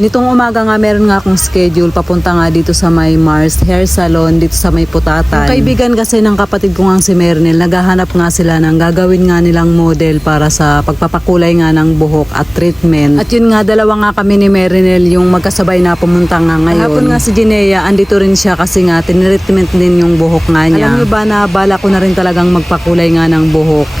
Nitong umaga nga meron nga akong schedule papunta nga dito sa may Mars Hair Salon dito sa may Putatan. Yung kaibigan kasi ng kapatid ko nga si Mernel, naghahanap nga sila ng gagawin nga nilang model para sa pagpapakulay nga ng buhok at treatment. At yun nga, dalawa nga kami ni Mernel yung magkasabay na pumunta nga ngayon. Hapon nga si Jinea, andito rin siya kasi nga tinreatment din yung buhok nga niya. Alam niyo ba na bala ko na rin talagang magpakulay nga ng buhok.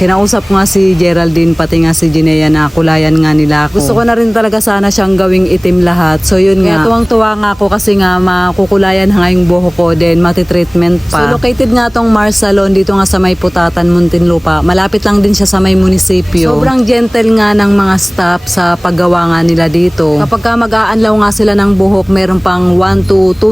Kinausap nga si Geraldine pati nga si Jinea na kulayan nga nila ako. Gusto ko na rin talaga sana siyang gawing itim lahat. So yun nga. tuwang-tuwa nga ako kasi nga makukulayan nga yung buhok ko then matitreatment pa. So located nga tong Mars Salon dito nga sa may Putatan, Muntinlupa. Malapit lang din siya sa may munisipyo. Sobrang gentle nga ng mga staff sa paggawa nga nila dito. Kapag ka mag-aanlaw nga sila ng buhok, meron pang 1 to 2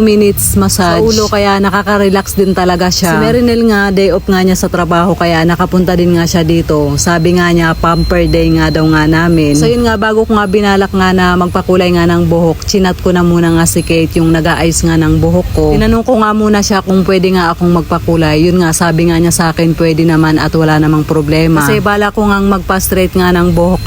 minutes massage. Sa ulo kaya nakaka-relax din talaga siya. Si Merinel nga day off nga niya sa trabaho kaya nakapunta din nga siya dito. Sabi nga niya pamper day nga daw nga namin. So yun nga bago ko nga binalak nga na magpakulay nga ng buhok, chinat ko na muna nga si Kate yung nag-aayos nga ng buhok ko. Tinanong ko nga muna siya kung pwede nga akong magpakulay. Yun nga sabi nga niya sa akin pwede naman at wala namang problema. Kasi bala ko nga magpa-straight nga ng buhok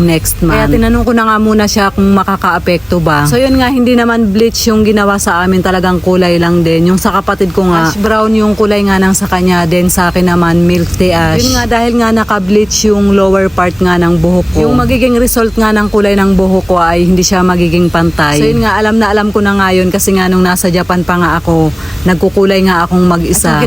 next month. Kaya tinanong ko na nga muna siya kung makaka-apekto ba. So yun nga hindi naman bleach yung ginawa sa amin talagang kulay lang din. Yung sa kapatid ko nga ash brown yung kulay nga nang sa kanya then sa akin naman milk tea ash. Yun nga dahil nga naka-bleach yung lower part nga ng buhok ko. Yung magiging result nga ng kulay ng buhok ko ay hindi siya magiging pantay. So yun nga alam na alam ko na nga yun kasi nga nung nasa Japan pa nga ako, nagkukulay nga akong mag-isa. At yung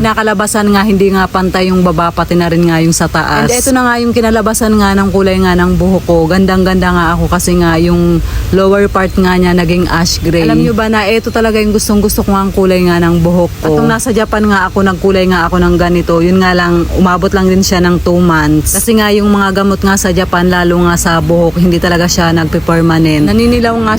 kinakalabasan nga hindi nga pantay yung baba pati na rin nga yung sa taas. And eto na nga yung kinalabasan nga ng kulay nga ng buhok ko. Gandang-ganda nga ako kasi nga yung lower part nga niya naging ash gray. Alam nyo ba na ito talaga yung gustong gusto ko nga ang kulay nga ng buhok ko. At nung nasa Japan nga ako, nagkulay nga ako ng ganito. Yun nga lang, umabot lang din siya ng 2 months. Kasi nga yung mga gamot nga sa Japan, lalo nga sa buhok, hindi talaga siya nagpe-permanent. Naninilaw nga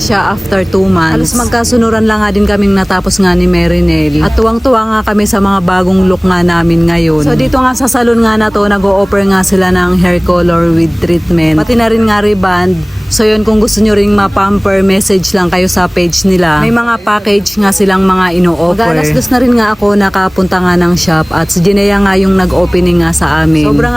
siya after 2 months. Halos magkasunuran lang nga din kaming natapos nga ni Merinel. At tuwang-tuwa nga kami sa mga bagong look nga namin ngayon. So dito nga sa salon nga na to, nag-o-offer nga sila ng hair color with treatment. Pati na rin nga reband. So yun, kung gusto nyo ring ma-pamper, message lang kayo sa page nila. May mga package nga silang mga ino-offer. Mag-alas dos na rin nga ako nakapunta nga ng shop at si Jinea nga yung nag-opening nga sa amin. Sobrang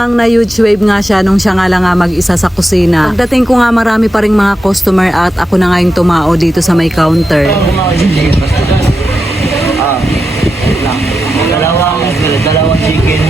ang na huge wave nga siya nung siya nga lang nga mag-isa sa kusina. Pagdating ko nga marami pa rin mga customer at ako na nga yung tumao dito sa may counter. Dalawang, dalawang chicken.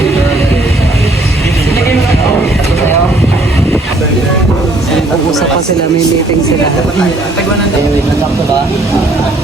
Nag-usap pa sila, may meeting sila. Eh, nasakto ba?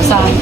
Saan?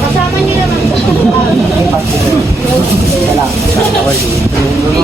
Kasama niyo naman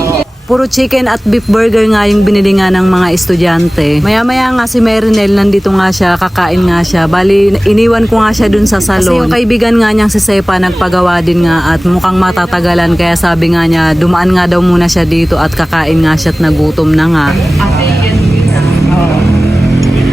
Puro chicken at beef burger nga yung binili nga ng mga estudyante. Maya-maya nga si Merinel nandito nga siya, kakain nga siya. Bali, iniwan ko nga siya dun sa salon. Kasi yung kaibigan nga niyang si Sepa nagpagawa din nga at mukhang matatagalan. Kaya sabi nga niya, dumaan nga daw muna siya dito at kakain nga siya at nagutom na nga.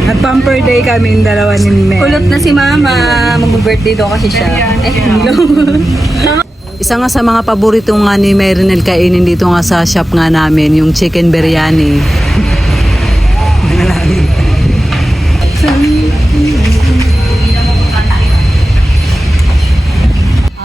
Nag-pamper day kami yung dalawa ni Mel. Kulot na si mama. Mag-birthday daw kasi siya. Eh, hello. Isa nga sa mga paborito nga ni Merinel kainin dito nga sa shop nga namin, yung chicken biryani.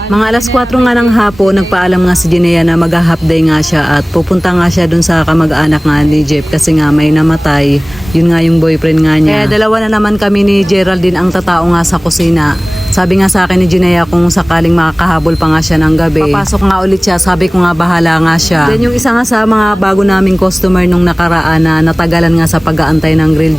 Mga alas 4 nga ng hapon, nagpaalam nga si Jinea na mag-half day nga siya at pupunta nga siya dun sa kamag-anak nga ni Jeff kasi nga may namatay. Yun nga yung boyfriend nga niya. Kaya dalawa na naman kami ni Geraldine ang tatao nga sa kusina. Sabi nga sa akin ni Jinea kung sakaling makakahabol pa nga siya ng gabi. Papasok nga ulit siya, sabi ko nga bahala nga siya. Then yung isa nga sa mga bago naming customer nung nakaraan na natagalan nga sa pag-aantay ng grilled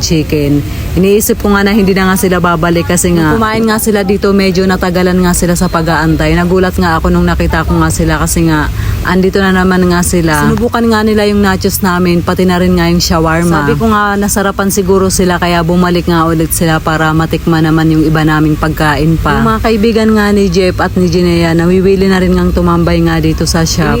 chicken. Iniisip ko nga na hindi na nga sila babalik kasi nga kumain nga sila dito medyo natagalan nga sila sa pag-aantay. Nagulat nga ako nung nakita ko nga sila kasi nga andito na naman nga sila. Sinubukan nga nila yung nachos namin pati na rin nga yung shawarma. Sabi ko nga nasarapan siguro sila kaya bumalik nga ulit sila para matikman naman yung iba naming pagkain pa. Yung mga kaibigan nga ni Jeff at ni Jinea nawiwili na rin nga tumambay nga dito sa shop.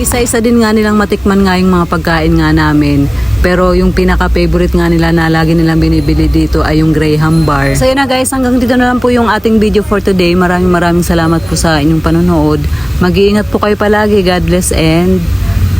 Isa-isa din nga nilang matikman nga yung mga pagkain nga namin. Pero yung pinaka-favorite nga nila na lagi nilang binibili dito ay yung Graham Bar. So yun na guys, hanggang dito na lang po yung ating video for today. Maraming maraming salamat po sa inyong panonood. Mag-iingat po kayo palagi. God bless and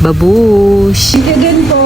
babush! Sige po.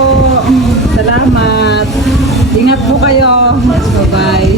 Salamat. Ingat po kayo. Bye-bye.